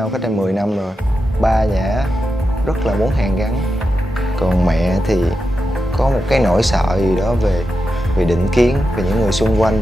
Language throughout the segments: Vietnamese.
nhau cách đây 10 năm rồi. Ba nhã rất là muốn hàn gắn. Còn mẹ thì có một cái nỗi sợ gì đó về về định kiến về những người xung quanh.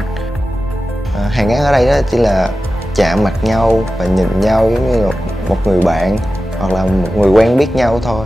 À, hàn gắn ở đây đó chỉ là chạm mặt nhau và nhìn nhau giống như một người bạn hoặc là một người quen biết nhau thôi.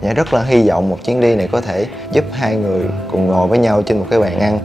Nhã rất là hy vọng một chuyến đi này có thể giúp hai người cùng ngồi với nhau trên một cái bàn ăn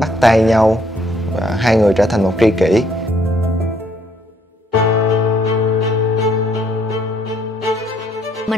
bắt tay nhau và hai người trở thành một tri kỷ.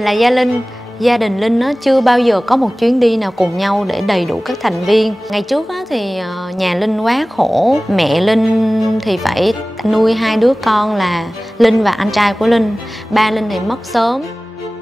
Là gia linh. Gia đình linh nó chưa bao giờ có một chuyến đi nào cùng nhau để đầy đủ các thành viên. Ngày trước á, thì ờ, nhà linh quá khổ. Mẹ linh thì phải nuôi hai đứa con là linh và anh trai của linh. Ba linh thì mất sớm.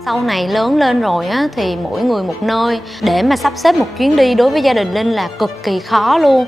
Sau này lớn lên rồi á thì mỗi người một nơi. Để mà sắp xếp một chuyến đi đối với gia đình linh là cực kỳ khó luôn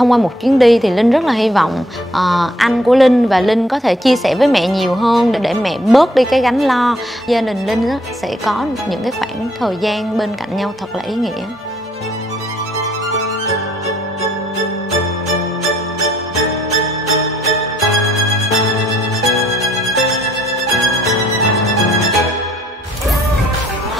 thông qua một chuyến đi thì linh rất là hy vọng uh, anh của linh và linh có thể chia sẻ với mẹ nhiều hơn để, để mẹ bớt đi cái gánh lo. Gia đình linh á, sẽ có những cái khoảng thời gian bên cạnh nhau thật là ý nghĩa.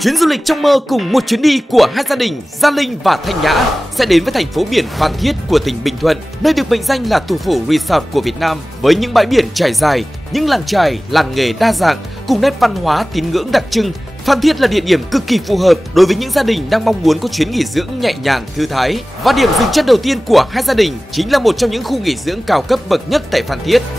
Chuyến du lịch trong mơ cùng một chuyến đi của hai gia đình Gia Linh và Thanh Nhã sẽ đến với thành phố biển Phan Thiết của tỉnh Bình Thuận, nơi được mệnh danh là thủ phủ resort của Việt Nam với những bãi biển trải dài, những làng trài, làng nghề đa dạng cùng nét văn hóa tín ngưỡng đặc trưng. Phan Thiết là địa điểm cực kỳ phù hợp đối với những gia đình đang mong muốn có chuyến nghỉ dưỡng nhẹ nhàng thư thái. Và điểm dừng chân đầu tiên của hai gia đình chính là một trong những khu nghỉ dưỡng cao cấp bậc nhất tại Phan Thiết.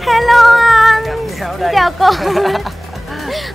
hello anh Xin chào cô.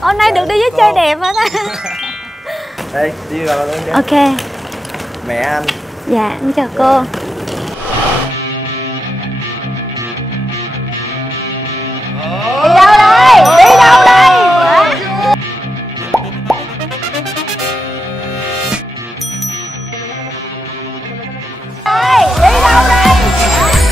Hôm nay được đi với chơi đẹp hả? Ta đây đi vào lên ok. Mẹ anh. Dạ em chào cô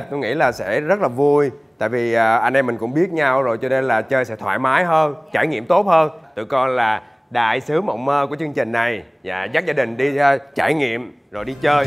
là tôi nghĩ là sẽ rất là vui. Tại vì à, anh em mình cũng biết nhau rồi Cho nên là chơi sẽ thoải mái hơn Trải nghiệm tốt hơn. Tụi con là đại sứ mộng mơ của chương trình này. Dạ, dắt gia đình đi à, trải nghiệm Rồi đi chơi.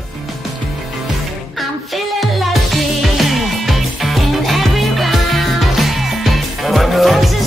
I'm feeling lucky in every round. mọi người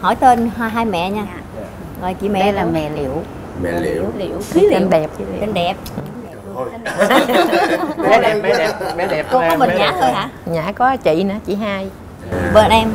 hỏi tên hai, hai mẹ nha. Rồi chị mẹ Đây là mẹ liễu. Mẹ liễu. Liễu. Tên đẹp. Tên đẹp. Bé đẹp. Bé đẹp. Bé đẹp cô có mình nhã thôi hả? Nhã có chị nữa chị hai. Bên em.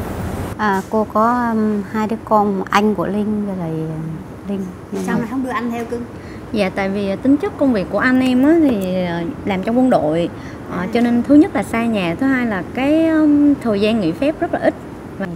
À, cô có um, hai đứa con anh của linh với lại uh, linh. Sao mày không đưa anh theo cưng? Dạ tại vì tính chất công việc của anh em á, thì ờ, làm trong quân đội. Ờ, cho nên thứ nhất là xa nhà thứ hai là cái um, thời gian nghỉ phép rất là ít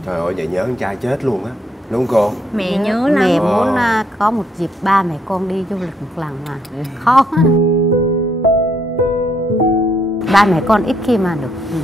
Trời ơi, vậy nhớ con trai chết luôn á. Đúng không cô? mẹ nhớ lắm. mẹ muốn uh, có một dịp ba mẹ con đi du lịch một lần mà. Khó. Ba mẹ con ít khi mà được ừ,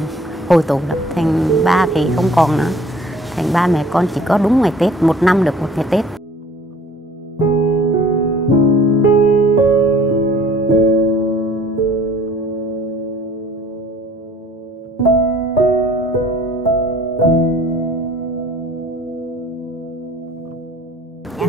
hồi tụ lắm thành ba thì không còn nữa. Thành ba mẹ con chỉ có đúng ngày tết một năm được một ngày tết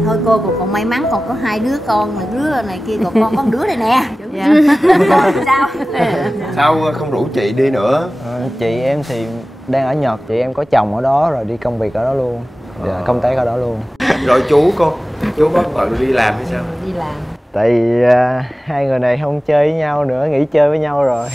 thôi cô còn còn may mắn còn có hai đứa con này đứa này kia còn con có một đứa này nè. Dạ. sao? Sao không rủ chị đi nữa? Ờ, chị em thì đang ở Nhật chị em có chồng ở đó rồi đi công việc ở đó luôn. Dạ, công tác ở đó luôn. Rồi chú cô Chú có bận đi làm hay sao? đi làm. Tại vì à, hai người này không chơi với nhau nữa nghỉ chơi với nhau rồi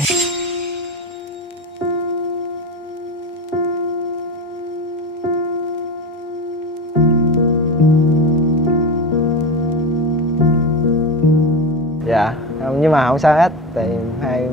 nhưng mà không sao hết tại hai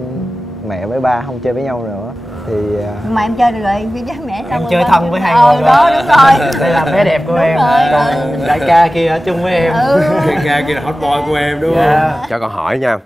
mẹ với ba không chơi với nhau nữa. Thì à, nhưng mà em chơi được rồi em với mẹ xong em rồi chơi thân với hai ờ, người đó. đúng rồi. Đây là bé đẹp của Đúng em. rồi, còn đại ca kia ở chung với em. Ừ. Cái ca kia là hot boy của em đúng Dạ. không? Cho con hỏi nha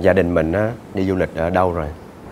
Gia đình mình á, đi du lịch ở đâu rồi?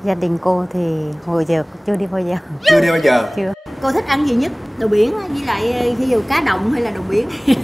gia đình cô thì hồi giờ chưa đi bao giờ. Chưa đi bao giờ? Chưa. Cô thích ăn gì nhất? Đồ biển với lại ờ, ví dụ cá đồng hay là đồ biển?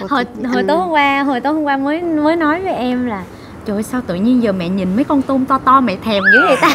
Hồi hồi ăn- tối hôm qua hồi tối hôm qua mới mới nói với em là trời ơi sao tự nhiên giờ mẹ nhìn mấy con tôm to to mẹ thèm dữ vậy ta?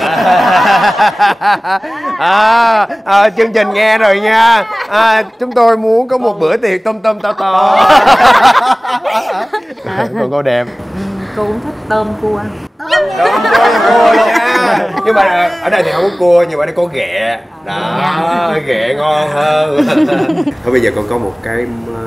À, à, chương trình nghe rồi nha. À, chúng tôi muốn có một bữa tiệc tôm tôm to to. Còn cô đẹp. Cô cũng thích tôm cua. Rồi cô nha. nhưng mà ở đây thì không có cua nhưng mà ở đây có ghẹ. Đó ghẹ ngon hơn. Thôi bây giờ con có một cái uh,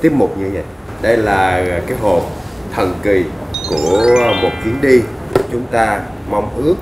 tiết mục như vậy. Đây là cái hộp thần kỳ của một chuyến đi. Chúng ta mong ước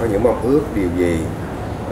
có những mong ước điều gì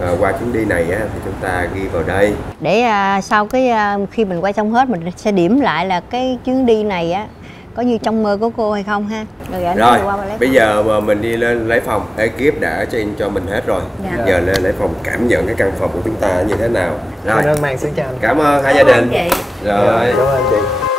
à, qua chuyến đi này á, thì chúng ta ghi vào đây. Để à, sau cái à, khi mình quay xong hết mình sẽ điểm lại là cái chuyến đi này á có như trong mơ của cô hay không ha? Rồi, anh rồi qua lấy bây giờ mà mình đi lên lấy phòng ekip đã train cho mình hết rồi. Dạ. giờ lên lấy phòng cảm nhận cái căn phòng của chúng ta như thế nào. Rồi. Cảm ơn mang cho anh. Cảm ơn hai gia đình. Chị. Rồi. Cảm ơn chị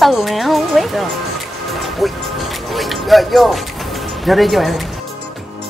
từ này không biết. Rồi rồi vô. Vô đi cho em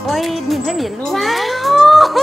ôi nhìn thấy biển luôn. Wow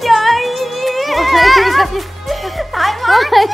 trời thoải mái.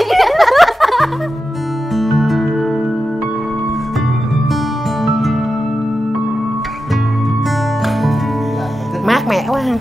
Mát mẻ quá ha.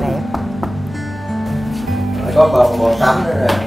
Đẹp có bồn bồn tắm nữa rồi.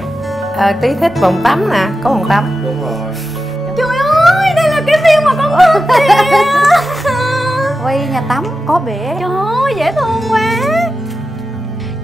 Ờ, tí thích bồn tắm nè có bồn tắm. Đúng rồi quay nhà tắm có bể. Trời ơi, dễ thương quá.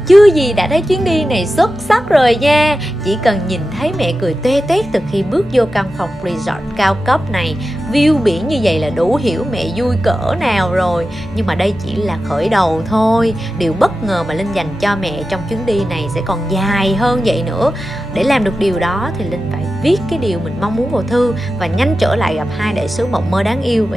Chưa gì đã thấy chuyến đi này xuất sắc rồi nha. Chỉ cần nhìn thấy mẹ cười tê tét từ khi bước vô căn phòng resort cao cấp này View biển như vậy là đủ hiểu mẹ vui cỡ nào rồi. Nhưng mà đây chỉ là khởi đầu thôi. Điều bất ngờ mà Linh dành cho mẹ trong chuyến đi này sẽ còn dài hơn vậy nữa. Để làm được điều đó thì Linh phải viết cái điều mình mong muốn vào thư Và nhanh trở lại gặp hai đại sứ mộng mơ đáng yêu Và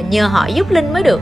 nhờ họ giúp Linh mới được.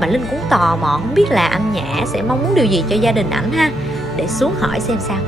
Mà linh cũng tò mò không biết là anh nhã sẽ mong muốn điều gì cho gia đình ảnh ha? Để xuống hỏi xem sao.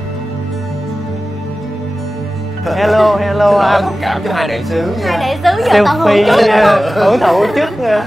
Hello hello anh. cảm cho hai đại sứ hai nha đại sứ giờ tao hưởng selfie hưởng thụ trước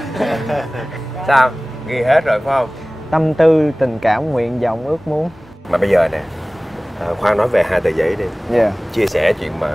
sao? Ghi hết rồi phải không? Tâm tư tình cảm nguyện vọng ước muốn. Mà bây giờ nè à, khoan nói về hai tờ giấy đi. Dạ. Chia sẻ chuyện mà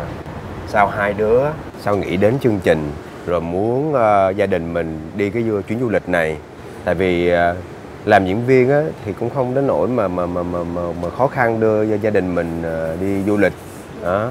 sao hai đứa sao nghĩ đến chương trình rồi muốn ờ, gia đình mình đi cái du- chuyến du lịch này. Tại vì ờ, làm diễn viên á thì cũng không đến nỗi mà mà mà mà mà, mà khó khăn đưa gia- gia đình mình ờ, đi du lịch. Đó.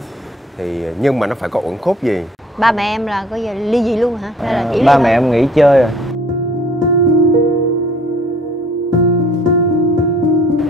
Thì nhưng mà nó phải có uẩn khúc gì? Ba mẹ em là có giờ ly dị luôn hả? Hay là chỉ ba mẹ em nghỉ chơi rồi.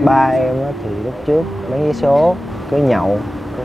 Ba em á thì lúc trước bán vé số cứ nhậu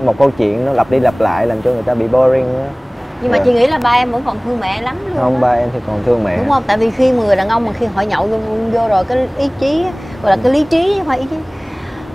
một câu chuyện nó lặp đi lặp lại làm cho người ta bị boring á. Nhưng mà Dạ. chị nghĩ là ba em vẫn còn thương mẹ lắm luôn không á. ba em thì còn thương mẹ. Đúng không? Tại vì khi mà người đàn ông mà khi họ nhậu vô, vô rồi cái ý chí gọi là cái lý trí chứ không phải ý chí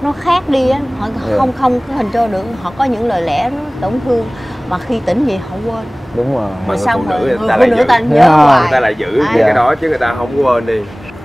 nó khác đi á. Họ Dạ. không không có hình cho được. Họ có những lời lẽ nó tổn thương mà khi tỉnh vậy họ quên. Đúng rồi. Mà người xong phụ nữ rồi người ta lại giữ. ta nhớ Dạ. hoài. Người ta lại giữ những cái Dạ. đó chứ người ta không quên đi.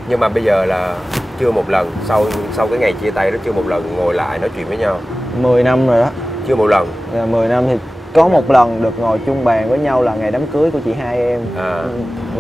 Nhưng mà bây giờ là chưa một lần sau sau cái ngày chia tay đó chưa một lần ngồi lại nói chuyện với nhau. 10 năm rồi đó chưa một lần? Dạ, 10 năm thì có một lần được ngồi chung bàn với nhau là ngày đám cưới của chị hai em. À,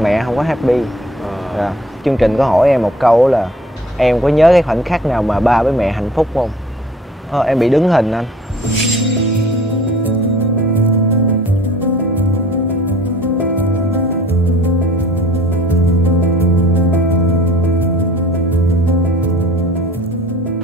mẹ không có happy. À. Dạ. chương trình có hỏi em một câu là em có nhớ cái khoảnh khắc nào mà ba với mẹ hạnh phúc không? Ờ, em bị đứng hình anh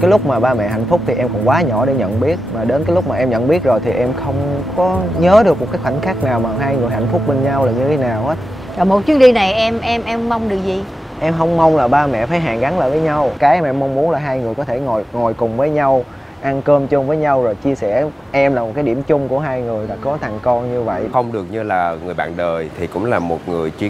cái lúc mà ba mẹ hạnh phúc thì em còn quá nhỏ để nhận biết. Mà đến cái lúc mà em nhận biết rồi thì em không có nhớ được một cái khoảnh khắc nào mà hai người hạnh phúc bên nhau là như thế nào hết. Rồi một chuyến đi này em em em mong điều gì? Em không mong là ba mẹ phải hàn gắn lại với nhau. Cái mà em mong muốn là hai người có thể ngồi ngồi cùng với nhau ăn cơm chung với nhau rồi chia sẻ em là một cái điểm chung của hai người là có thằng con như vậy. Không được như là người bạn đời thì cũng là một người tri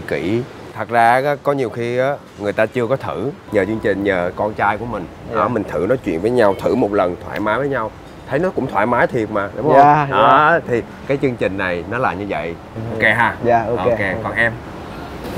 kỷ thật ra á, có nhiều khi á người ta chưa có thử. Nhờ chương trình nhờ con trai của mình. Dạ. đó, mình thử nói chuyện với nhau thử một lần thoải mái với nhau. Thấy nó cũng thoải mái thiệt mà đúng không? Dạ, đó thì cái chương trình này nó là như vậy. Ok ha? Dạ, ok. còn em?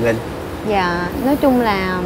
Linh? Dạ, nói chung là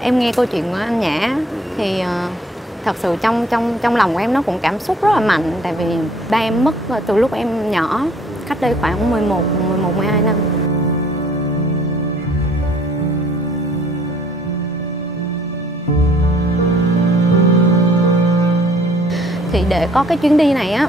em nghe câu chuyện của anh Nhã thì ờ, thật sự trong trong trong lòng của em nó cũng cảm xúc rất là mạnh. Tại vì ba em mất từ lúc em nhỏ cách đây khoảng 11 11 12 năm. Thì để có cái chuyến đi này á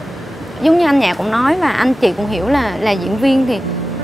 giống như anh Nhã cũng nói và anh chị cũng hiểu là là diễn viên thì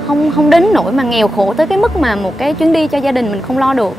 không không đến nỗi mà nghèo khổ tới cái mức mà một cái chuyến đi cho gia đình mình không lo được.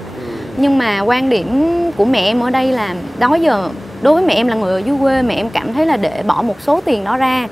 Nhưng mà quan điểm của mẹ em ở đây là đó giờ đối với mẹ em là người ở dưới quê mẹ em cảm thấy là để bỏ một số tiền đó ra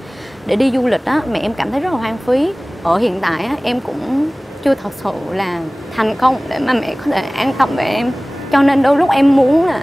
để đi du lịch á mẹ em cảm thấy rất là hoang phí. Ở hiện tại á em cũng chưa thật sự là thành công để mà mẹ có thể an tâm về em. Cho nên đôi lúc em muốn là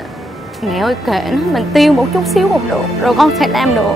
mẹ ơi, kệ nó, mình tiêu một chút xíu cũng được, rồi con sẽ làm được.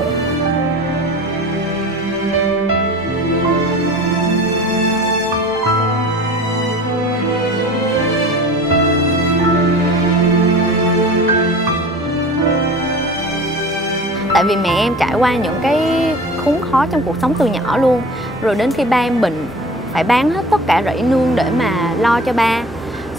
Tại vì mẹ em trải qua những cái khốn khó trong cuộc sống từ nhỏ luôn. Rồi đến khi ba em bệnh, phải bán hết tất cả rẫy nương để mà lo cho ba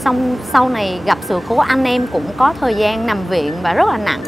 xong sau này gặp sự cố anh em cũng có thời gian nằm viện và rất là nặng.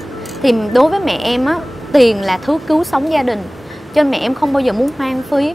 Thì đối với mẹ em á tiền là thứ cứu sống gia đình cho nên mẹ em không bao giờ muốn hoang phí.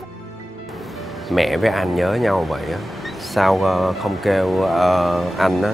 Mẹ với anh nhớ nhau vậy á sao ờ, không kêu ờ, anh á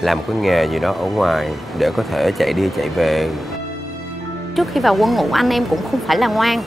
làm cái nghề gì đó ở ngoài để có thể chạy đi chạy về. Trước khi vào quân ngũ anh em cũng không phải là ngoan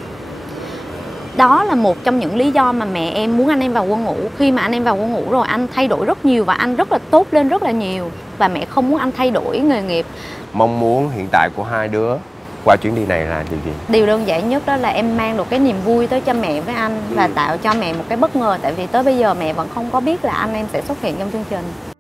đó là một trong những lý do mà mẹ em muốn anh em vào quân ngũ. Khi mà anh em vào quân ngũ rồi anh thay đổi rất nhiều và anh rất là tốt lên rất là nhiều. Và mẹ không muốn anh thay đổi nghề nghiệp. Mong muốn hiện tại của hai đứa qua chuyến đi này là điều gì? Điều đơn giản nhất đó là em mang được cái niềm vui tới cho mẹ với anh và tạo cho mẹ một cái bất ngờ. Tại vì tới bây giờ mẹ vẫn không có biết là anh em sẽ xuất hiện trong chương trình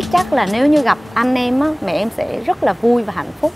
biết chắc là nếu như gặp anh em á, mẹ em sẽ rất là vui và hạnh phúc.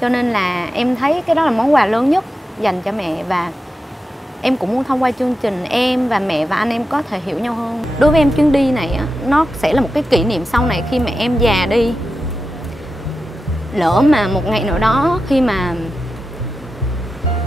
Cho nên là em thấy cái đó là món quà lớn nhất dành cho mẹ và em cũng muốn thông qua chương trình em và mẹ và anh em có thể hiểu nhau hơn. Đối với em, chuyến đi này á, nó sẽ là một cái kỷ niệm sau này khi mà em già đi. Lỡ mà một ngày nào đó khi mà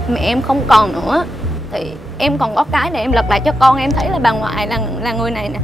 mẹ em không còn nữa, thì em còn có cái để em lật lại cho con. Em thấy là bà ngoại là là người này nè.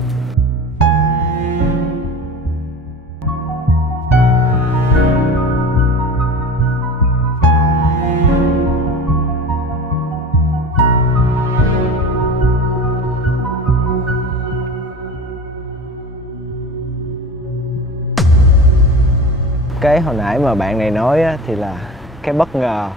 Cái hồi nãy mà bạn này nói á, thì là cái bất ngờ.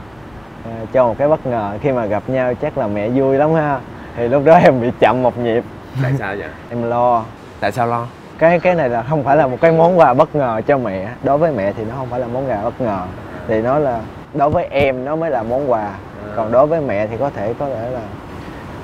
À, cho một cái bất ngờ khi mà gặp nhau chắc là mẹ vui lắm ha. Thì lúc đó em bị chậm một nhịp. Tại sao vậy? Em lo. Tại sao lo? Cái cái này là không phải là một cái món quà bất ngờ cho mẹ. Đối với mẹ thì nó không phải là món quà bất ngờ. Thì nó là đối với em nó mới là món quà. Còn đối với mẹ thì có thể có thể là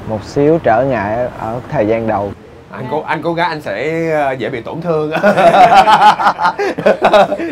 một xíu trở ngại ở, ở thời gian đầu anh cố anh cố gắng anh sẽ ờ, dễ bị tổn thương.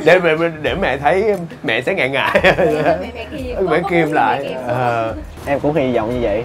Để mẹ để mẹ thấy mẹ sẽ ngại ngại. Mẹ kìm lại. Ờ. em cũng hy vọng như vậy.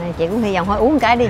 Này chị cũng hy vọng thôi uống cái đi.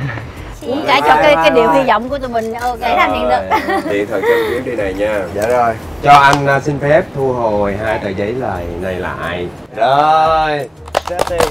Uống cái cho cái cái điều hy vọng của tụi mình. Ok thành hiện được. thì thời gian chuyến đi này nha. Dạ rồi. Cho anh à, xin phép thu hồi hai tờ giấy lời này lại. Rồi.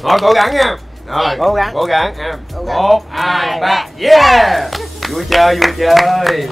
Thôi cố gắng nha. Rồi. Cố gắng. cố gắng em. Một hai ba. Yeah vui chơi vui chơi.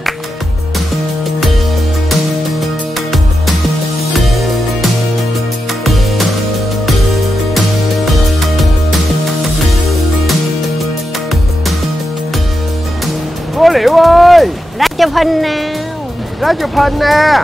Cô liễu ơi! Ra chụp hình nào. Ra chụp hình nè.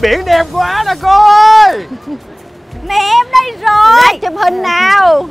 Biển đẹp quá nè cô ơi! Mẹ em đây rồi. Ra chụp hình nào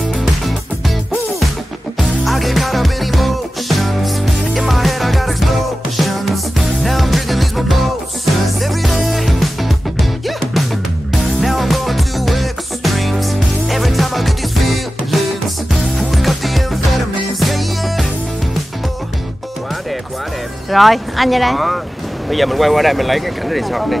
rồi anh vậy đây. Đó. Bây giờ mình quay qua đây mình lấy cái cảnh resort này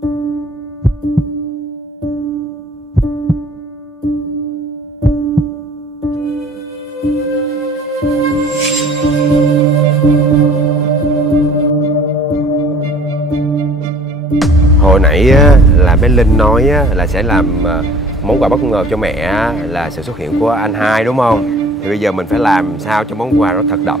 hồi nãy á, là bé linh nói á, là sẽ làm à, món quà bất ngờ cho mẹ á, là sự xuất hiện của anh hai đúng không? Thì bây giờ mình phải làm sao cho món quà nó thật đậm?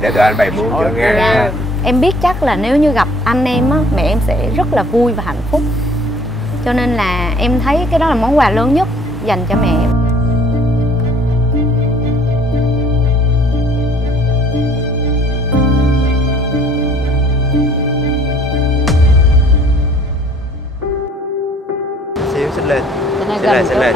Để tụi anh bày muôn cho nghe. Em biết chắc là nếu như gặp anh em á mẹ em sẽ rất là vui và hạnh phúc. Cho nên là em thấy cái đó là món quà lớn nhất dành cho mẹ em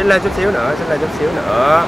xin lên chút xíu nữa, xin lên chút xíu nữa.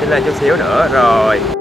Xin lên chút xíu nữa, Rồi.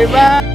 Hai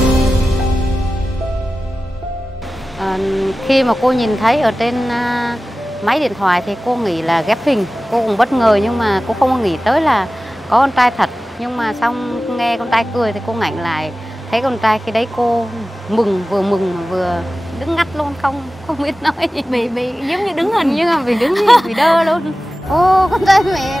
khi mà cô nhìn thấy ở trên à, máy điện thoại thì cô nghĩ là ghép hình. Cô cũng bất ngờ nhưng mà cô không nghĩ tới là có con trai thật. Nhưng mà xong nghe con trai cười thì cô ngảnh lại. Thấy con trai khi đấy cô mừng vừa mừng mà vừa đứng ngắt luôn không không biết nói. Gì bị bị giống như đứng hình. Nhưng mà vì đứng bị đơ luôn. Ô con trai mẹ.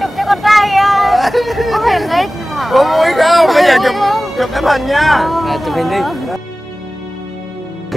Chụp cho con trai có hình đấy. Có vui không? Bây giờ chụp chụp tấm hình nha. Chụp hình đi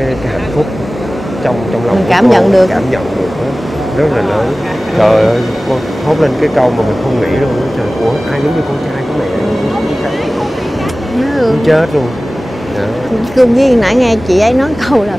cái, cái hạnh phúc trong trong lòng Mình của cảm cô, nhận được. cảm nhận được đó, rất là lớn trời ơi con thốt lên cái câu mà mình không nghĩ luôn á. trời ủa ai giống như con trai của mẹ ừ. chết luôn đó. cương với nãy nghe chị ấy nói câu là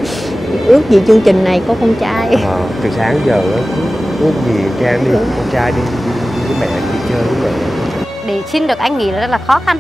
ước gì chương trình này có con trai Ờ, từ sáng giờ á cứ ước gì trang đi con trai đi, đi, đi với mẹ đi chơi với mẹ để xin được anh nghĩ là rất là khó khăn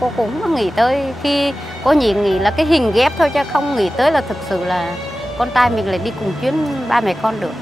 cô cũng không nghĩ tới khi cô nhìn nghĩ là cái hình ghép thôi chứ không nghĩ tới là thực sự là con trai mình lại đi cùng chuyến ba mẹ con được.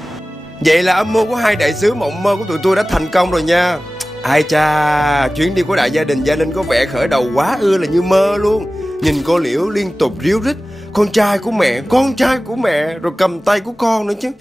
Vậy là âm mưu của hai đại sứ mộng mơ của tụi tôi đã thành công rồi nha. Ai cha, chuyến đi của đại gia đình Gia Linh có vẻ khởi đầu quá ư là như mơ luôn. Nhìn cô Liễu liên tục ríu rít Con trai của mẹ, con trai của mẹ. Rồi cầm tay của con nữa chứ.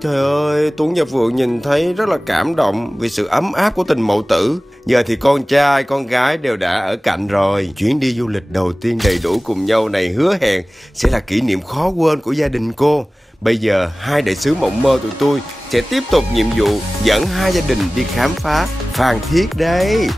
Trời ơi, Tuấn và Phượng nhìn thấy rất là cảm động vì sự ấm áp của tình mẫu tử. Giờ thì con trai, con gái đều đã ở cạnh rồi. Chuyến đi du lịch đầu tiên đầy đủ cùng nhau này hứa hẹn sẽ là kỷ niệm khó quên của gia đình cô. Bây giờ, hai đại sứ mộng mơ tụi tôi sẽ tiếp tục nhiệm vụ dẫn hai gia đình đi khám phá Phan Thiết đây.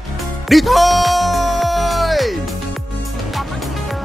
Đi thôi!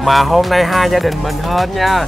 Mà hôm nay hai gia đình mình hơn nha.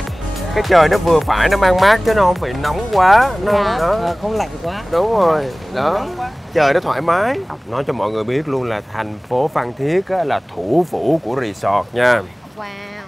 Cái trời nó vừa phải, nó mang mát chứ nó không bị nóng quá. Nó, Dạ. đó. Ờ, không lạnh quá. Đúng rồi, đó. Trời nó thoải mái. Nói cho mọi người biết luôn là thành phố Phan Thiết á, là thủ phủ của resort nha. Wow.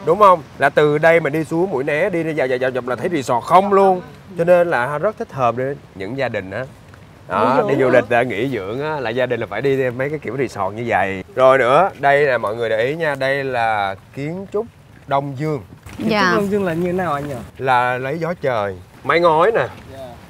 Đúng không? Là từ đây mà đi xuống Mũi Né đi dạo dạo dọc là thấy resort không luôn. Cho nên là rất thích hợp để những gia đình á. Đó, đi du lịch đã nghỉ dưỡng á, là gia đình là phải đi mấy cái kiểu resort như vậy. Rồi nữa, đây là mọi người để ý nha Đây là kiến trúc Đông Dương. Dạ. Đông Dương là như nào anh nhỉ? là lấy gió trời mái ngói nè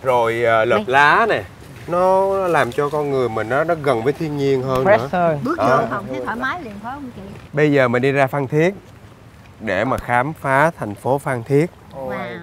rồi à, lợp lá nè. Nó làm cho con người mình nó nó gần với thiên nhiên hơn nữa. hơn. Bước vô phòng thấy thoải mái liền phải không chị? Bây giờ mình đi ra phan thiết để mà khám phá thành phố phan thiết.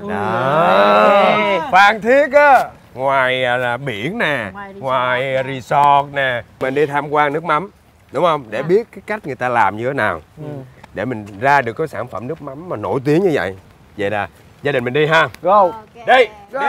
Đó. Phan thiết á ngoài à, là biển nè ngoài resort nè. mình đi tham quan nước mắm đúng không? Để biết cái cách người ta làm như thế nào để mình ra được cái sản phẩm nước mắm mà nổi tiếng như vậy. Vậy là gia đình mình đi ha. Go. Đi. Đi. Đi.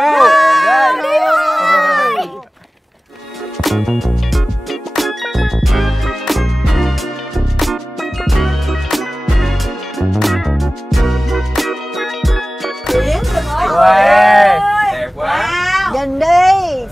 Đẹp quá. Nhìn đi.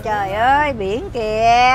Trời ơi biển kìa.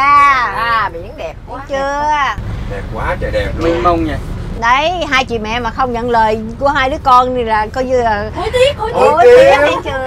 À biển đẹp Thấy quá chưa? Đẹp quá trời đẹp luôn. Mênh mông nha Đấy hai chị mẹ mà không nhận lời của hai đứa con thì là coi như là Hối tiếc hối tiếc. tiếc thấy chưa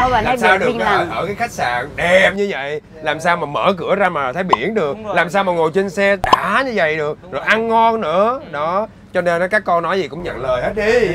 Thôi bà nói làm sao được ở, làm. ở cái khách sạn đẹp như vậy? Làm sao mà mở cửa ra mà thấy biển được? Làm sao mà ngồi trên xe đã như vậy được? Rồi ăn ngon nữa. Đó. Cho nên các con nói gì cũng nhận lời hết đi.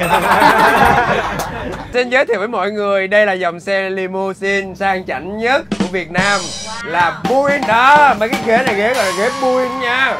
Xin giới thiệu với mọi người đây là dòng xe limousine sang chảnh nhất của Việt Nam. Là Boeing đó mấy cái ghế này ghế gọi là ghế Boeing nha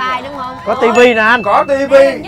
Bay đúng không? Có tivi nè anh. Có tivi.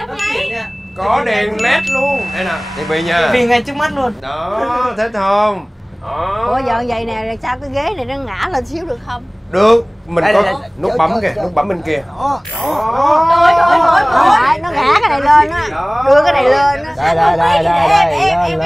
có đèn led luôn. Đây nè. Tivi nha. Tivi ngay trước mắt luôn. Đó thích không? Đó. Ủa giờ vậy nè sao cái ghế này nó ngã lên xíu được không? Được. Mình Đây, có đây, đây. nút bấm kìa nút bấm bên kia. Đó. Trời ơi nó ngã cái này lên á. Đưa cái này lên á. Đây đây đây đây đây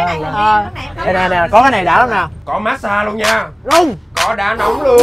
đây nè nè có cái này đã lắm nè. Có massage luôn nha. Luôn có đá nóng luôn.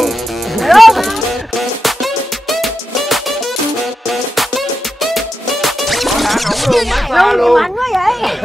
Có nóng luôn. mạnh quá vậy.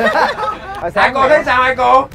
Hai cô thấy sao hai cô?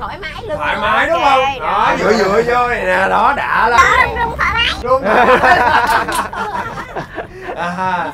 Thoải mái luôn. Thoải mái đúng không? Đó dựa dựa vô này nè đó đã lắm. Luôn thoải mái. Luôn. À.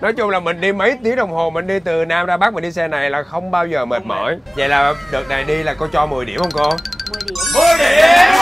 nói chung là mình đi mấy tiếng đồng hồ mình đi từ nam ra bắc mình đi xe này là không bao giờ mệt mỏi. vậy là đợt này đi là cô cho 10 điểm không cô? 10 điểm. 10 điểm!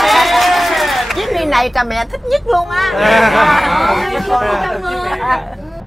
Chuyến đi này cả mẹ thích nhất luôn á.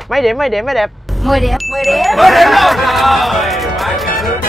Mấy điểm mấy điểm mới đẹp 10 điểm 10 điểm 10 điểm rồi quá trời.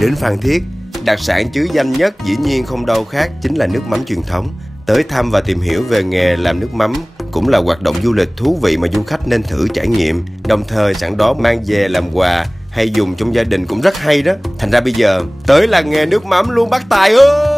Đến Phan Thiết, đặc sản chứ danh nhất dĩ nhiên không đâu khác chính là nước mắm truyền thống. Tới thăm và tìm hiểu về nghề làm nước mắm cũng là hoạt động du lịch thú vị mà du khách nên thử trải nghiệm. Đồng thời sẵn đó mang về làm quà hay dùng trong gia đình cũng rất hay đó. Thành ra bây giờ tới là nghề nước mắm luôn bác Tài ơi!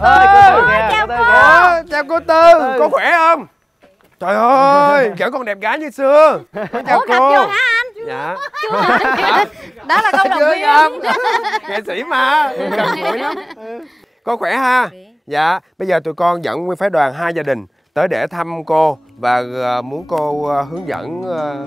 Cô Tư! chào cô. Chào cô Tư, cô khỏe không? Trời ơi, vẫn còn đẹp gái như xưa. Chào cô. hả anh? Dạ. đó là câu đầu tiên. Nghệ sĩ mà, gần gũi lắm. Cô khỏe ha? Dạ, bây giờ tụi con dẫn nguyên phái đoàn hai gia đình tới để thăm cô và ờ, muốn cô ờ, hướng dẫn ờ,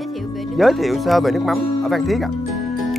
giới thiệu sơ về nước mắm ở Phan Thiết ạ.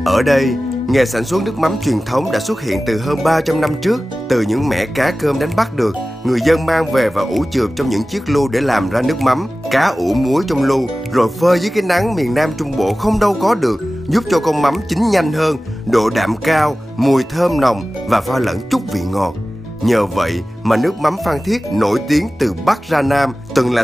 Ở đây, nghề sản xuất nước mắm truyền thống đã xuất hiện từ hơn 300 năm trước. Từ những mẻ cá cơm đánh bắt được, người dân mang về và ủ chượp trong những chiếc lu để làm ra nước mắm. Cá ủ muối trong lu, rồi phơi dưới cái nắng miền Nam Trung Bộ không đâu có được, giúp cho con mắm chín nhanh hơn, độ đạm cao, mùi thơm nồng và pha lẫn chút vị ngọt. Nhờ vậy mà nước mắm Phan Thiết nổi tiếng từ Bắc ra Nam, từng là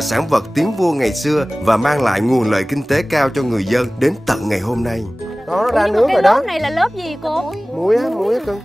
sản vật tiếng vua ngày xưa và mang lại nguồn lợi kinh tế cao cho người dân đến tận ngày hôm nay. Đó, nó ra nước rồi đó. này là lớp gì cô? Muối á, muối á cưng.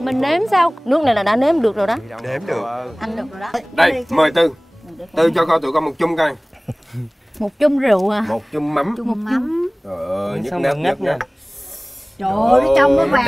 Mình nếm sao? Nước này là đã nếm được rồi đó Nếm được. ăn được rồi đó Đây, mời Tư. Tư cho coi tụi con một chung coi. Một chung rượu à Một chung mắm. một mắm Trời ơi, nhức rồi nhức nếp. Trời ơi nó trong nó vàng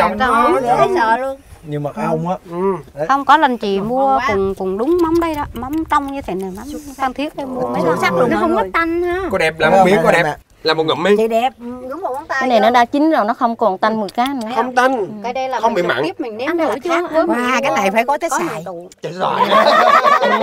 dễ trong. sợ luôn như mật ong á Ừ. không có lần chị mua cùng cùng đúng mắm đây đó mắm trong như thế này mắm phan thiết đây mua mấy lần sắc luôn Nó không có tanh ha Có đẹp một miếng có đẹp. Làm một ngụm đi. Chị đẹp. Đúng một ngón tay Cái này nó đã chín rồi nó không còn tanh mùi cá nữa. Không tanh. cái đây là Không mình bị mặn. tiếp mình nếm thử là với Wow, cái này phải có tới xài. Trời giỏi.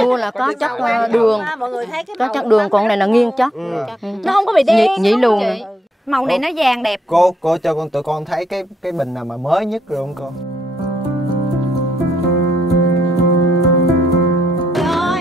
mua là có chất ờ, đường. Mọi người thấy cái có chất đường còn này là nghiêng chất. Ừ. nó không có bị đen luồng. Chị. màu này nó vàng đẹp. Cô cô cho con tụi con thấy cái cái bình nào mà mới nhất rồi không cô?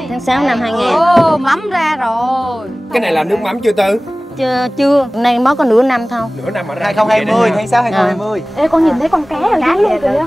Tháng 6 năm 2000 ô mắm ra rồi. Cái này là nước mắm chưa Tư? Chưa chưa. Nay mới có nửa năm thôi. Nửa năm mà ra. 2020 tháng 6 2020 Ê con nhìn thấy con cá ở dưới luôn kìa.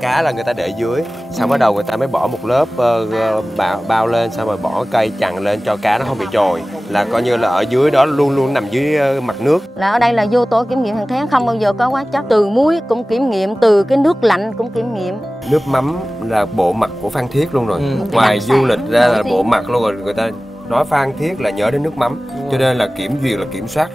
Cá là người ta để dưới. Xong bắt đầu người ta mới bỏ một lớp ờ, ờ, bao, bao lên xong rồi bỏ cây chặn lên cho cá nó không bị trồi là coi như là ở dưới đó luôn luôn nằm dưới ờ, mặt nước. Là ở đây là vô tổ kiểm nghiệm hàng tháng không bao giờ có hóa chất từ muối cũng kiểm nghiệm từ cái nước lạnh cũng kiểm nghiệm. Nước mắm là bộ mặt của phan thiết luôn rồi. Ừ. ngoài du lịch ra là bộ mặt luôn rồi. Người ta nói phan thiết là nhớ đến nước mắm cho nên là kiểm duyệt là kiểm soát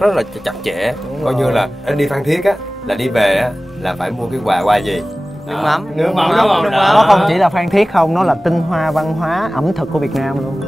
rất là chặt chẽ. Đúng coi rồi. như là anh đi phan thiết á. là đi về á là phải mua cái quà qua gì? Nước mắm. Nước mắm đúng không nó không chỉ là phan thiết không nó là tinh hoa văn hóa ẩm thực của việt nam luôn.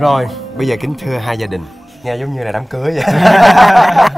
Rồi bây giờ kính thưa hai gia đình. Nghe giống như là đám cưới vậy.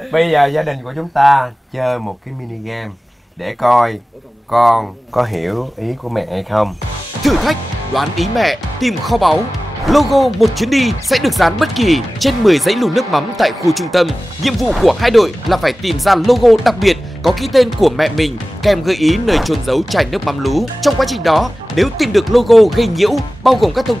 Bây giờ gia đình của chúng ta chơi một cái mini game để coi con có hiểu ý của mẹ hay không. Thử thách đoán ý mẹ tìm kho báu Logo một chuyến đi sẽ được dán bất kỳ trên 10 giấy lù nước mắm tại khu trung tâm. Nhiệm vụ của hai đội là phải tìm ra logo đặc biệt có ký tên của mẹ mình kèm gợi ý nơi chôn giấu chai nước mắm lú. Trong quá trình đó, nếu tìm được logo gây nhiễu bao gồm các thông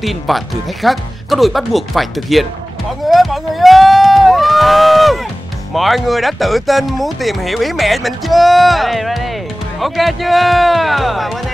tin và thử thách khác, các đội bắt buộc phải thực hiện. Mọi người ơi, mọi người ơi Mọi người đã tự tin muốn tìm hiểu ý mẹ mình chưa? Ready, ready. Ok chưa?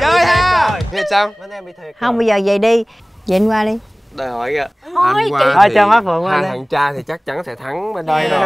Chơi ha. thiệt sao? Bên em bị thiệt không bây giờ về đi. Về anh qua đi. Đòi hỏi kìa. Anh qua Thôi, thì cho mắt Phượng qua thằng trai thì chắc chắn sẽ thắng bên đây rồi.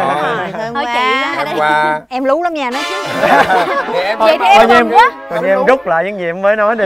Thơm Thôi chị Hôm qua em lú lắm nha nói chứ. Vậy thì Coi em em, quá. coi như em rút lại những gì em mới nói đi.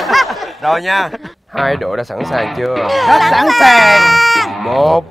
Rồi nha. Hai đội đã sẵn sàng chưa? Rất sẵn sàng. Một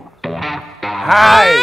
Hai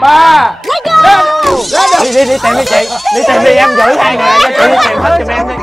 Ba Đi đi đi tìm đi chị. Đi tìm đi em giữ hai người cho chị đi tìm hết giùm em đi.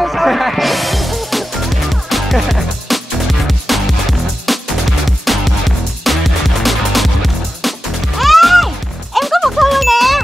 Em có một thư nè.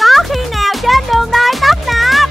Có khi nào trên đường đời tấp nập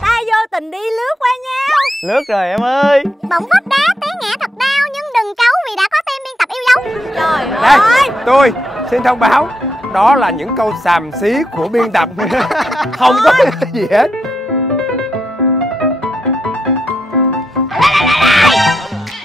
Ta vô tình đi lướt qua nhau Lướt rồi em ơi. Bỗng vấp đá té ngã thật đau Nhưng đừng cáu vì đã có tem biên tập yêu dấu. Trời Đây ơi. tôi xin thông báo Đó là những câu xàm xí của biên tập. Không có gì hết.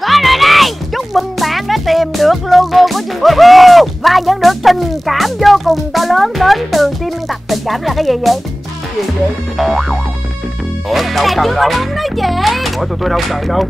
Có rồi đây. Chúc mừng bạn đã tìm được logo của chương trình và nhận được tình cảm vô cùng to lớn đến từ team biên tập. Tình cảm là cái gì vậy? Gì vậy? Ủa đâu cần đâu. đó chị Ủa tụi tôi đâu cần đâu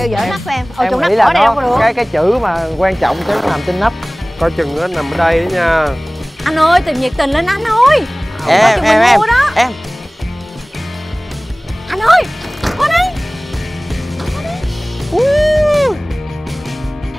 kêu dở nắp của em. Ôi em nghĩ bỏ là đây có nó được cái cái chữ mà quan trọng sẽ nằm trên nắp. Coi chừng nó nằm ở đây đó nha. Anh ơi tìm nhiệt tình lên anh ơi. Em em mình em mua đó. em. Anh ơi Qua đây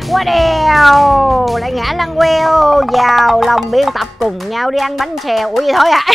qua đèo. Lại ngã lăn queo. Vào lòng biên tập cùng nhau đi ăn bánh xèo. Ủa vậy thôi à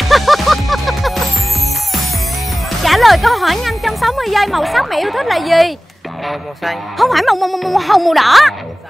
Trả lời câu hỏi nhanh trong 60 giây Màu sắc mẹ yêu thích là gì màu xanh. Không phải màu, màu, màu, màu hồng màu đỏ.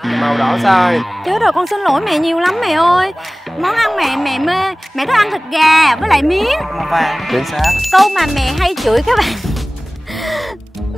Màu đỏ sai Chết rồi con xin lỗi mẹ nhiều lắm mẹ ơi. Món ăn mẹ mẹ mê. Mẹ thích ăn thịt gà với lại miếng. Màu vàng Chính xác. Câu mà mẹ hay chửi các bạn.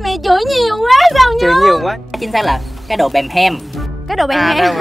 Mẹ chửi nhiều quá sao nhá chữ nhiều quá. Chính xác là cái đồ bèm hem. Cái đồ bèm à hem.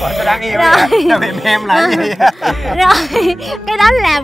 sao đáng yêu Rồi. vậy Sao em em là cái gì Rồi Cái đó là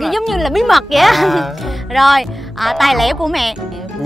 cái giống như là bí mật vậy á. Rồi à, Tài lẻ của mẹ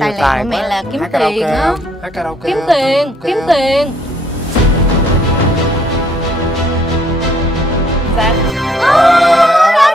Tài tài của mẹ là kiếm tiền á. Kiếm tiền. Kiếm tiền.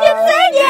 Chính xác gì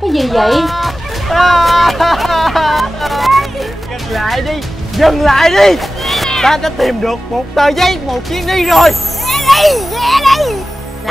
Cái gì vậy? Dừng lại đi dừng lại đi. Ta đã tìm được một tờ giấy một chuyến đi rồi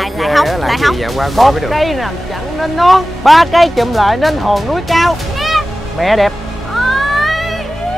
Lại lại á, Lại qua một mới được. cây nằm chẳng nên non ba cây chụm lại nên hòn núi cao. Mẹ đẹp.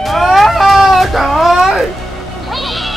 Ơ, Trời ơi.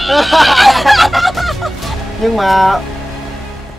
Nhưng mà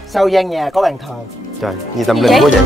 sau gian nhà có bàn thờ. Trời, như tâm linh quá vậy.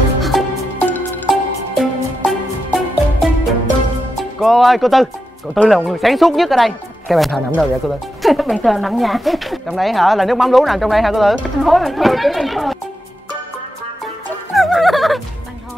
Cô ơi cô tư. Cô tư là một người sáng suốt nhất ở đây cái bàn thờ nằm đâu vậy cô tư? Bàn thờ nằm nhà. Trong đây hả? Là nước mắm lú nằm trong đây hả cô tư? Hối bàn thờ chứ bàn thờ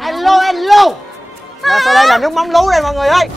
alo alo. Và sau đây là nước mắm lú đây mọi người ơi.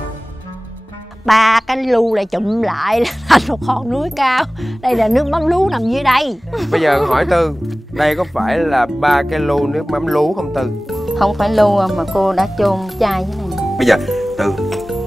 Ba cái lu lại chụm lại là thành một hòn núi cao. Đây là nước mắm lú nằm dưới đây. Bây giờ hỏi Tư Đây có phải là ba cái lô nước mắm lú không Tư? Không phải lưu mà cô đã chôn chai thế này. Bây giờ Tư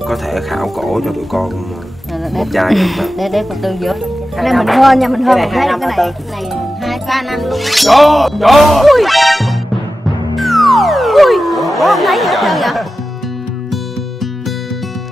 có thể khảo cổ cho tụi con một để, chai để để cô tư giữa. Đây mình hên nha mình hên mình thấy được cái này. này hai ba năm luôn. Trời trời Ui. Ủa không thấy gì hết trơn vậy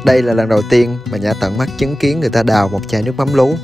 Đây là lần đầu tiên mà Nhã tận mắt chứng kiến người ta đào một chai nước mắm lú.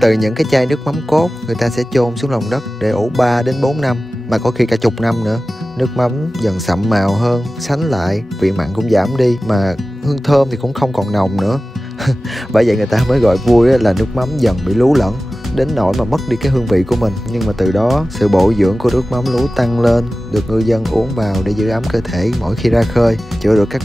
Từ những cái chai nước mắm cốt, người ta sẽ chôn xuống lòng đất để ủ 3 đến 4 năm, mà có khi cả chục năm nữa. Nước mắm dần sậm màu hơn, sánh lại, vị mặn cũng giảm đi, mà hương thơm thì cũng không còn nồng nữa. bởi vậy người ta mới gọi vui á là nước mắm dần bị lú lẫn đến nỗi mà mất đi cái hương vị của mình. Nhưng mà từ đó sự bổ dưỡng của nước mắm lú tăng lên được ngư dân uống vào để giữ ấm cơ thể mỗi khi ra khơi chữa được các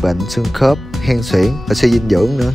bệnh xương khớp hen suyễn và suy dinh dưỡng nữa.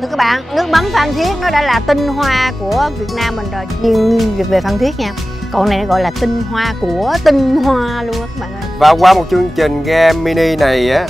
Thưa các bạn, nước mắm Phan Thiết nó đã là tinh hoa của Việt Nam mình rồi. Riêng việc về Phan Thiết nha. Còn này nó gọi là tinh hoa của tinh hoa luôn á các bạn ơi. Và qua một chương trình game mini này á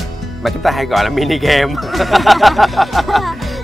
mà chúng ta hay gọi là mini game.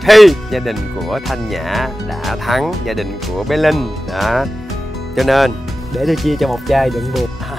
Thì gia đình của Thanh Nhã đã thắng gia đình của bé Linh đó. Cho nên để tôi chia cho một chai đừng buồn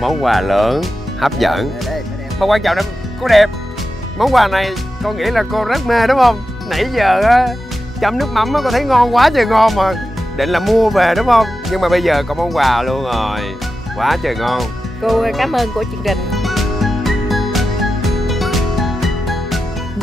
món quà lớn hấp dẫn. Mà quan trọng là cô đẹp. Món quà này con nghĩ là cô rất mê đúng không? Nãy giờ á chấm nước mắm á con thấy ngon quá trời ngon mà định là mua về đúng không? Nhưng mà bây giờ có món quà luôn rồi. Quá trời ngon. Cô cảm ơn của chương trình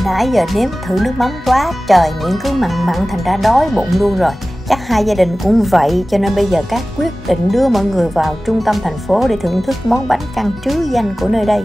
Nãy giờ nếm thử nước mắm quá trời miệng cứ mặn mặn thành ra đói bụng luôn rồi. Chắc hai gia đình cũng vậy cho nên bây giờ các quyết định đưa mọi người vào trung tâm thành phố để thưởng thức món bánh căn trứ danh của nơi đây.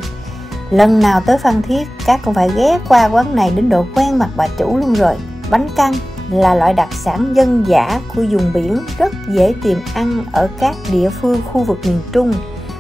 Lần nào tới Phan Thiết, các cũng phải ghé qua quán này đến độ quen mặt bà chủ luôn rồi. Bánh căn là loại đặc sản dân dã của vùng biển rất dễ tìm ăn ở các địa phương khu vực miền Trung.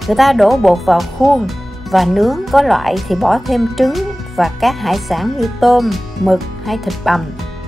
Người ta đổ bột vào khuôn và nướng có loại thì bỏ thêm trứng và các hải sản như tôm, mực hay thịt bằm.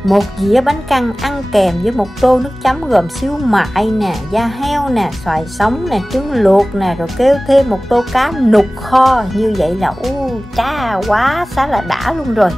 Một dĩa bánh căn ăn kèm với một tô nước chấm gồm xíu mại nè, da heo nè, xoài sống nè, trứng luộc nè, rồi kêu thêm một tô cá nục kho như vậy là u cha quá xá là đã luôn rồi.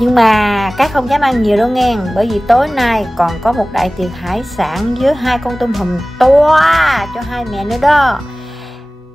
Nhưng mà các không dám ăn nhiều đâu nghe Bởi vì tối nay còn có một đại tiệc hải sản với hai con tôm hùm to cho hai mẹ nữa đó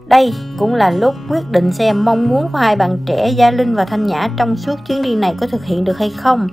đây cũng là lúc quyết định xem mong muốn của hai bạn trẻ Gia Linh và Thanh Nhã trong suốt chuyến đi này có thực hiện được hay không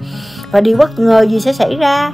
và điều bất ngờ gì sẽ xảy ra.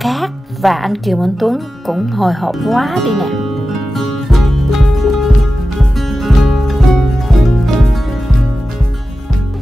Cát và anh Kiều Minh Tuấn cũng hồi hộp quá đi nè.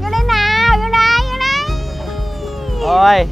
Vô đây nào, vô đây, vô đây ôi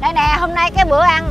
Đây nè, hôm nay cái bữa ăn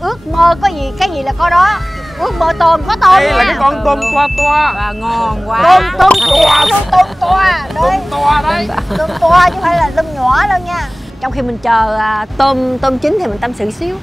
ước mơ có gì cái gì là có đó. Ước mơ tôm có tôm đây là nha. cái con tôm toa toa. Và ngon quá. Tôm tôm toa. Tôm tôm toa tôm đấy toa đấy. Tôm toa chứ không phải là tôm nhỏ đâu nha. Trong khi mình chờ à, tôm tôm chín thì mình tâm sự xíu.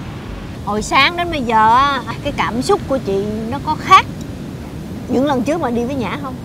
Hồi sáng đến bây giờ á, cái cảm xúc của chị nó có khác. Những lần trước mà đi với nhã không?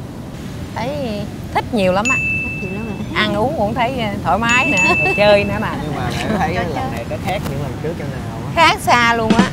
Thấy thích nhiều lắm á. À. ăn uống cũng thấy ờ, thoải mái nữa rồi chơi nữa mà. Nhưng mà thấy lần này có khác những lần trước cho nào á? Khác xa luôn á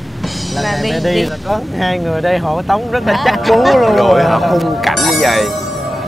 lần Là này đi- đi đi- là có hai người đây họ tống rất là chắc cú luôn. Rồi họ khung cảnh như vậy.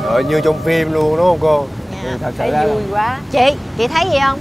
Rồi như trong phim luôn đúng không cô? Thì thật sự ra vui quá. Chị chị thấy gì không?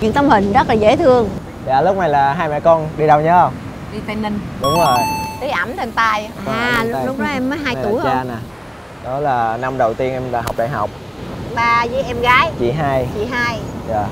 Những tấm hình rất là dễ thương. Dạ lúc này là hai mẹ con đi đâu nhớ không? Đi tây ninh. Đúng rồi. Tí ẩm trên tay à lúc, lúc đó em mới hai tuổi là cha không nè. Đó là năm đầu tiên em là học đại học. Ba với em gái. Chị hai. Chị hai. Dạ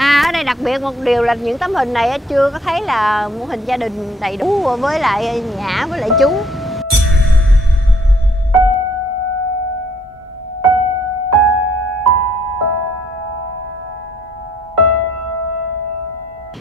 À ở đây đặc biệt một điều là những tấm hình này á, chưa có thấy là mô hình gia đình đầy đủ với lại Nhã với lại chú.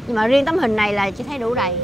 Nhưng mà riêng tấm hình này là chị thấy đủ đầy.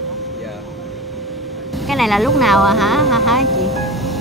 Cái này là lúc nào à, hả hả, hả chị?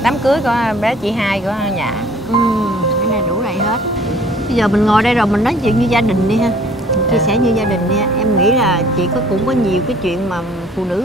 đám cưới của bé chị hai của nhã Ừ, cái này đủ đầy hết. Bây giờ mình ngồi đây rồi mình nói chuyện như gia đình đi ha Chia sẻ như gia đình đi ha. Em nghĩ là chị có cũng có nhiều cái chuyện mà phụ nữ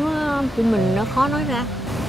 của mình nó khó nói ra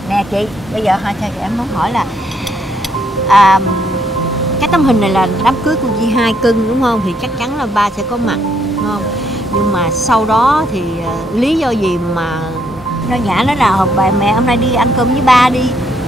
Nè chị, bây giờ hả, cho em muốn hỏi là à, Cái tấm hình này là đám cưới của chị hai cưng đúng không? Thì chắc chắn là ba sẽ có mặt đúng không? Nhưng mà sau đó thì à, lý do gì mà nó nhã nói là bà mẹ hôm nay đi ăn cơm với ba đi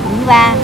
cùng với ba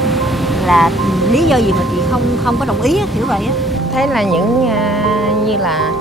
là lý do gì mà chị không không có đồng ý á, kiểu vậy á thấy là những à, như là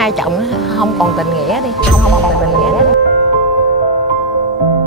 hai chồng không còn tình nghĩa đi không không còn tình nghĩa.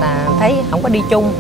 Là thấy không có đi chung.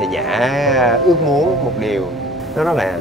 Thì nhã ước muốn một điều đó đó là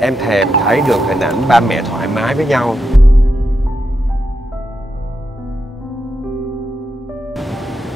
em thèm thấy được hình ảnh ba mẹ thoải mái với nhau.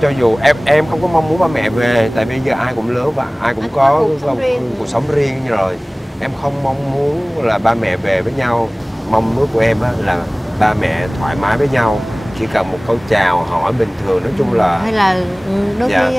Cho dù em em không có mong muốn ba mẹ về tại bây giờ ai cũng lớn và ai cũng có có cuộc sống riêng. cuộc sống riêng rồi. Em không mong muốn là ba mẹ về với nhau. Mong ước của em á là ba mẹ thoải mái với nhau chỉ cần một câu chào hỏi bình thường nói chung là hay là ừ, đôi Dạ. khi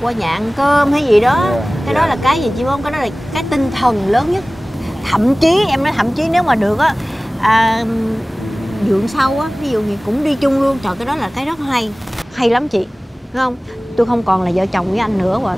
qua nhà ăn cơm hay gì đó Dạ, cái dạ. đó là cái gì chị không cái đó là cái tinh thần lớn nhất. Thậm chí em nói thậm chí nếu mà được á à, dượng sau á ví dụ như cũng đi chung luôn trời cái đó là cái rất hay. Hay lắm chị Đúng không? Tôi không còn là vợ chồng với anh nữa và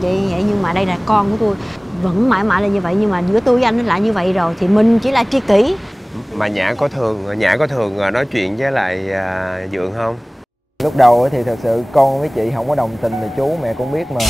vậy vậy nhưng mà đây là con của tôi. Vẫn mãi mãi là như vậy nhưng mà giữa tôi với anh nó lại như vậy rồi thì mình chỉ là tri kỷ mà nhã có thường nhã có thường à, nói chuyện với lại à, dượng không? Lúc đầu thì thật sự con với chị không có đồng tình thì chú mẹ cũng biết mà.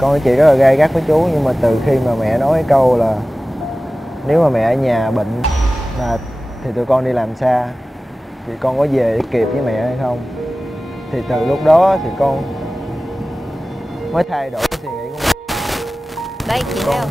Con với chị rất là gai gắt với chú nhưng mà từ khi mà mẹ nói cái câu là nếu mà mẹ ở nhà bệnh là thì tụi con đi làm xa thì con có về để kịp với mẹ hay không? Thì từ lúc đó thì con mới thay đổi cái suy nghĩ của mình đây chị thấy không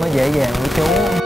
mới dễ dàng với chú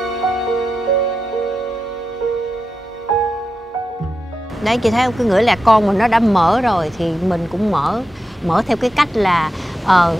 đấy chị thấy không cái nghĩa là con mình nó đã mở rồi thì mình cũng mở mở theo cái cách là ờ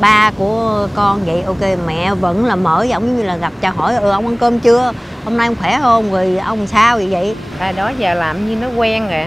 ba của con vậy ok mẹ vẫn là mở giống như là gặp chào hỏi ừ ông ăn cơm chưa? Hôm nay ông khỏe không? Rồi ông sao vậy vậy? Tại đó giờ làm như nó quen rồi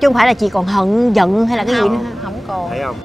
chứ không phải là chị còn hận giận hay là cái gì nữa. không, không còn. Thấy không?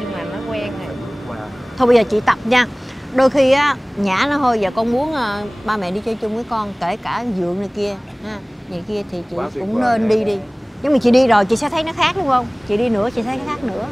Nhưng mà nó quen rồi. Thôi bây giờ chị tập nha đôi khi á nhã nó thôi giờ con muốn ờ, ba mẹ đi chơi chung với con kể cả dượng này kia ha vậy kia thì chị Quá cũng nên đi đi. Nhưng mà chị đi rồi chị sẽ thấy nó khác đúng không? Chị đi nữa chị thấy nó khác nữa.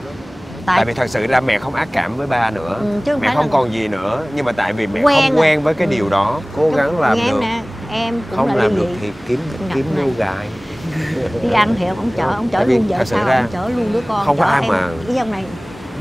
Tại vì thật sự ra mẹ không ác cảm với ba nữa. Ừ, chứ không mẹ không là- còn gì nữa nhưng mà tại vì mẹ Quen không rồi. quen với cái Ừ. điều đó cố gắng làm nghe em được. nè em cũng không là làm được thì kiếm kiếm này. lưu gài đi ăn thì ông chở ông chở Tại luôn vợ sao ông chở luôn đứa con không có ai em. mà cái dòng này.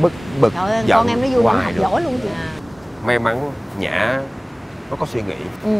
bực bực trời ơi con em nó vui nó hoài giỏi luôn chị may mắn nhã nó có suy nghĩ. Ừ.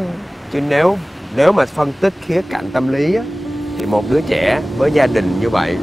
chứ nếu nếu mà phân tích khía cạnh tâm lý á, thì một đứa trẻ với gia đình như vậy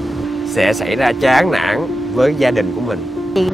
sẽ xảy ra chán nản với gia đình của mình.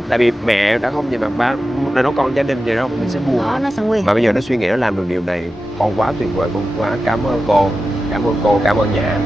Tại vì mẹ đã không nhìn mặt ba là nó con gia đình vậy đâu mình sẽ buồn. Đó nó sẽ nguy mà bây giờ nó suy nghĩ nó làm được điều này con quá tuyệt vời con quá cảm ơn cô cảm ơn cô cảm ơn nhã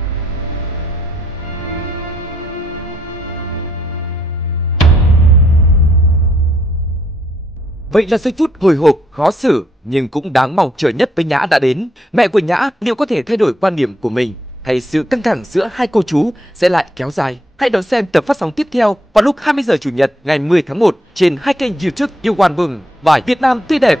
Vậy là giây phút hồi hộp, khó xử nhưng cũng đáng mong chờ nhất với Nhã đã đến. Mẹ của Nhã liệu có thể thay đổi quan điểm của mình hay sự căng thẳng giữa hai cô chú sẽ lại kéo dài? Hãy đón xem tập phát sóng tiếp theo vào lúc 20 giờ chủ nhật ngày 10 tháng 1 trên hai kênh YouTube yêu One Mừng và Việt Nam tươi đẹp